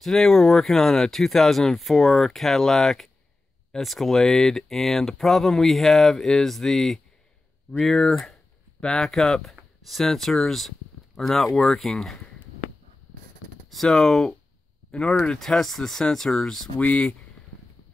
Today we're working on a 2004 Cadillac Escalade and the problem we have is the rear backup sensors are not working. So in order to test the sensors we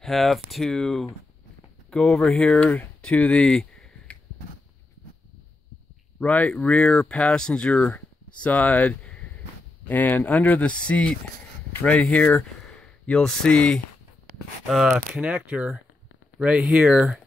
have to go over here to the right rear passenger side and under the seat right here, you'll see a connector right here,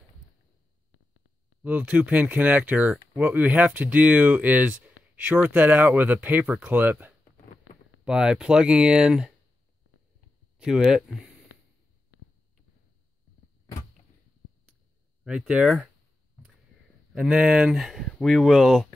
little two pin connector. What we have to do is short that out with a paper clip by plugging in to it right there. And then we will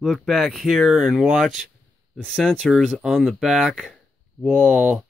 look back here and watch the sensors on the back wall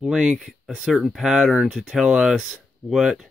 blink a certain pattern to tell us what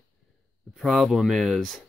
the problem is.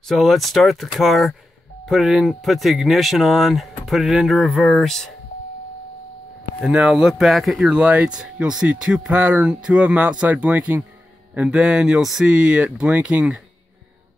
So let's start the car, put it in, put the ignition on, put it into reverse. And now look back at your lights. You'll see two pattern, two of them outside blinking, and then you'll see it blinking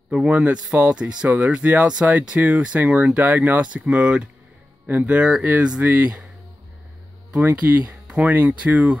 the one that's faulty. So there's the outside two saying we're in diagnostic mode, and there is the blinky pointing to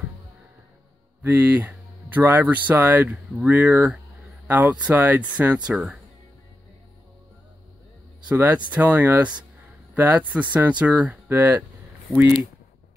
the driver's side rear outside sensor. So that's telling us that's the sensor that we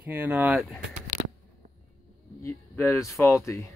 cannot, that is faulty.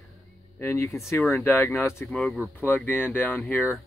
And you can see we're in diagnostic mode. We're plugged in down here.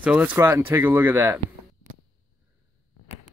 So let's go out and take a look at that.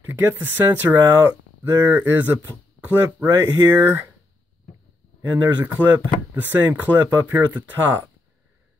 To get the sensor out, there is a clip right here and there's a clip, the same clip up here at the top.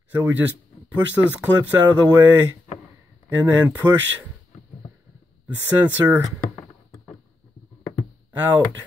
So we just push those clips out of the way and then push the sensor out.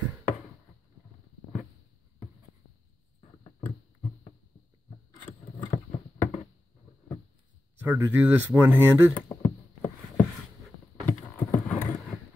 It's hard to do this one-handed.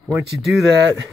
Once you do that,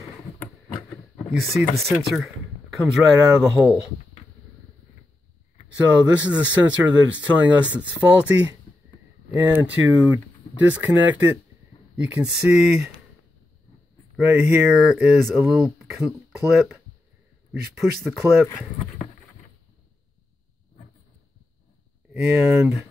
you see the sensor comes right out of the hole. So this is a sensor that is telling us it's faulty and to disconnect it you can see right here is a little cl clip. We just push the clip and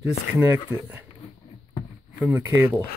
disconnect it from the cable.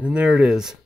And there it is.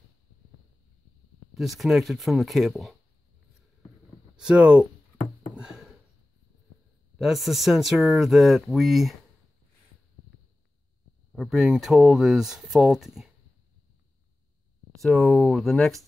Disconnected from the cable. So, that's the sensor that we are being told is faulty. So, the next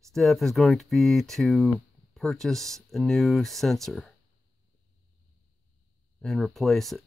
step is going to be to purchase a new sensor and replace it.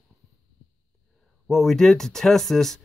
What we did to test this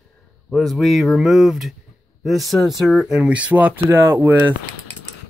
was we removed this sensor and we swapped it out with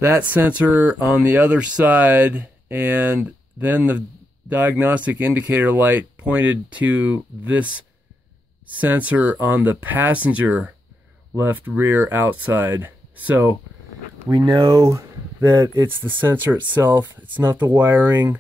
that sensor on the other side and then the diagnostic indicator light pointed to this sensor on the passenger left rear outside. So we know that it's the sensor itself. It's not the wiring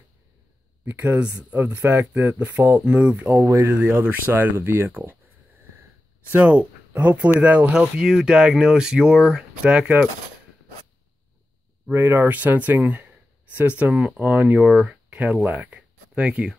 because of the fact that the fault moved all the way to the other side of the vehicle. So hopefully that'll help you diagnose your backup radar sensing system on your Cadillac. Thank you.